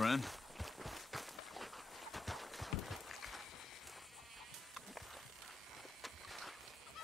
friend.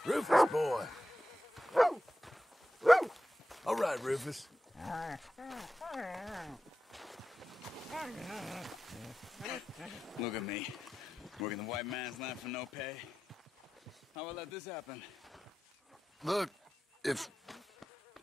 Rufus, boy. All right, Rufus. Look at me. Working the white man's land for no pay. How will I let this happen? Look, if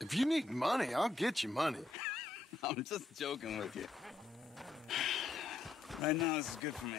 if you need money, I'll get you money. I'm just joking with you. Right now, this is good for me.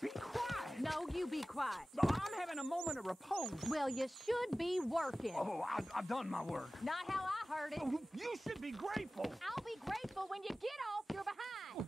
Be quiet. No, you be quiet. I'm having a moment of repose. Well, you should be working. Oh, I, I've done my work. Not how I heard it. Oh, you should be grateful. I'll be grateful when you get off your behind.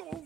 Oh,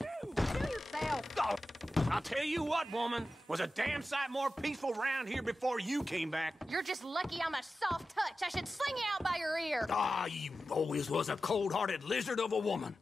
shoot. Do yourself. Oh, I'll tell you what, woman. Was a damn sight more peaceful round here before you came back. You're just lucky I'm a soft touch. I should sling you out by your ear. Ah, you always was a cold-hearted lizard of a woman.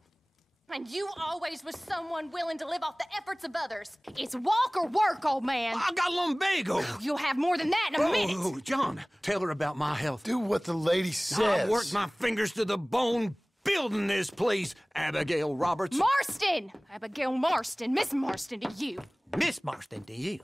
And you always was someone willing to live off the efforts of others. It's walk or work, old man. I got lumbago. You'll have more than that in a minute. Oh, John, tell her about my health. Do what the lady says. I worked my fingers to the bone building this place, Abigail Roberts. Marston! Abigail Marston. Miss Marston to you. Miss Marston to you.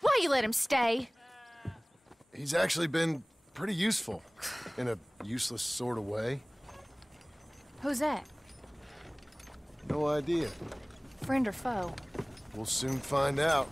Why you let him stay? He's actually been pretty useful in a useless sort of way. Who's that? No idea. Friend or foe? We'll soon find out.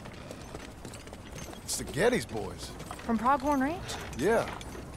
It's the Geddes boys. From Pronghorn Ranch? Yeah.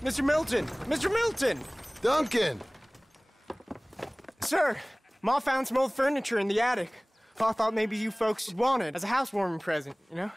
Mr. Milton! Mr. Milton! Duncan! Sir, Ma found some old furniture in the attic. Pa thought maybe you folks wanted as a housewarming present, you know?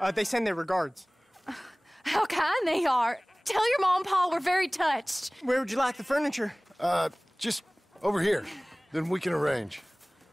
Uh, they send their regards. How kind they are. Tell your mom and pa we're very touched. Where would you like the furniture? Uh, just over here. Then we can arrange.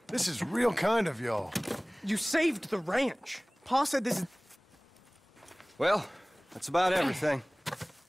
This is real kind of y'all. You saved the ranch. Pa said this is. Well, that's about everything.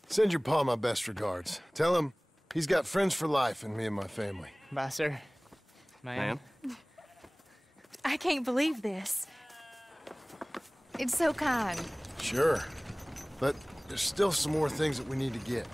Send your pa my best regards. Tell him he's got friends for life in me and my family. Bye, sir. Ma'am? I can't believe this. It's so kind. Sure. But there's still some more things that we need to get.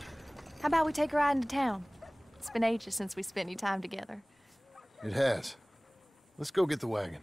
How about we take a ride into town? It's been ages since we spent any time together. It has. Let's go get the wagon.